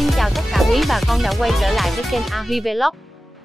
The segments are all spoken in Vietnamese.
Xin chào tất cả quý bà con đã quay trở lại với kênh A Huy Vlog.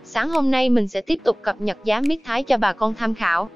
Sáng hôm nay mình sẽ tiếp tục cập nhật giá mít Thái cho bà con tham khảo.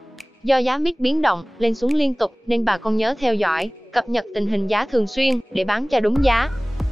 Do giá mít biến động, lên xuống liên tục nên bà con nhớ theo dõi, cập nhật tình hình giá thường xuyên để bán cho đúng giá.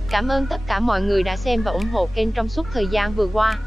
Cảm ơn tất cả mọi người đã xem và ủng hộ kênh trong suốt thời gian vừa qua.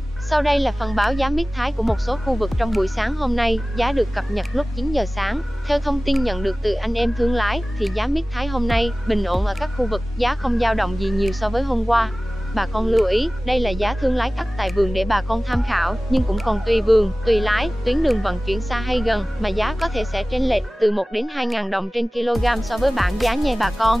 Sau đây là phần báo giá miết Thái của một số khu vực trong buổi sáng hôm nay, giá được cập nhật lúc 9 giờ sáng. Theo thông tin nhận được từ anh em thương lái, thì giá miết Thái hôm nay bình ổn ở các khu vực, giá không dao động gì nhiều so với hôm qua. Bà con lưu ý, đây là giá thương lái cắt tại vườn để bà con tham khảo, nhưng cũng còn tùy vườn, tùy lái, tuyến đường vận chuyển xa hay gần, mà giá có thể sẽ trên lệch từ 1 đến 2 ngàn đồng trên kg so với bảng giá nhai bà con.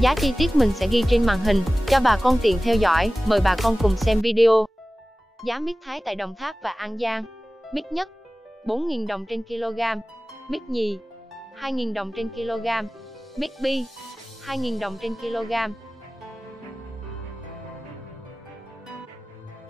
Giá chi tiết mình sẽ ghi trên màn hình, cho bà con tiện theo dõi, mời bà con cùng xem video. Giá mít Thái tại Đồng Tháp và An Giang. Mít nhất 4.000 đồng trên kg. Mít nhì 2.000 đồng trên kg. Mít bi 2.000 đồng trên kg.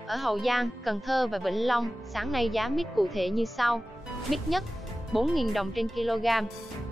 Ở Hậu Giang, Cần Thơ và Vĩnh Long, sáng nay giá mít cụ thể như sau. Mít nhất 4.000 đồng trên kg.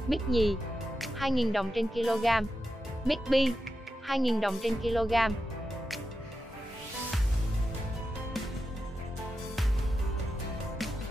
Mít nhì 2.000 đồng trên kg. Mít bi 2.000 đồng trên kg.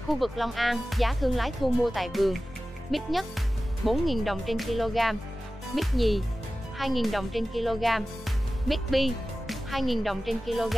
Khu vực Long An, giá thương lái thu mua tại vườn. Mít nhất 4.000 đồng trên kg. Mít nhì 2.000 đồng trên kg. Mít bi 2.000 đồng trên kg.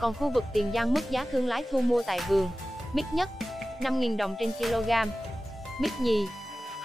Còn khu vực Tiền Giang mức giá thương lái thu mua tại vườn. Mít nhất 5.000 đồng trên kg. Mít nhì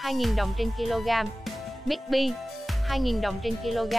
2.000 đồng trên kg. Mít bi 2.000 đồng trên kg.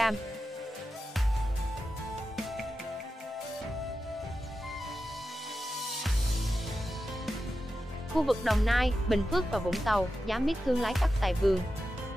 Khu vực Đồng Nai, Bình Phước và Vũng Tàu, giá mít thương lái cắt tại vườn.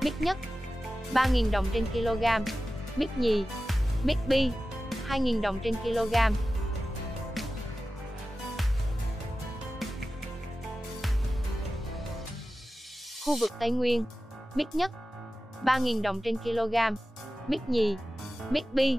Mít nhất 3.000 đồng trên kg. Mít nhì, mít bi 2.000 đồng trên kg. Khu vực Tây Nguyên, mít nhất 3.000 đồng trên kg. Mít nhì, mít bi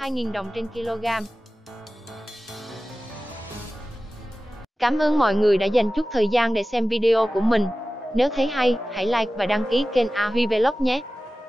2.000 đồng trên kg. Cảm ơn mọi người đã dành chút thời gian để xem video của mình. Nếu thấy hay, hãy like và đăng ký kênh A Huy Vlog nhé.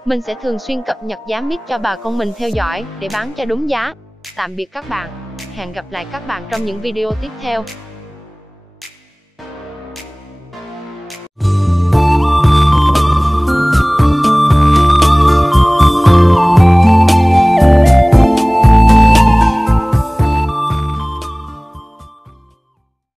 Mình sẽ thường xuyên cập nhật giá mít cho bà con mình theo dõi để bán cho đúng giá. Tạm biệt các bạn. Hẹn gặp lại các bạn trong những video tiếp theo.